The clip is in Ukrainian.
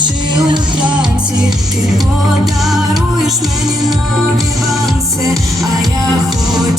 жив у трансі, ти подаруєш мені нові ванси, а я хочу.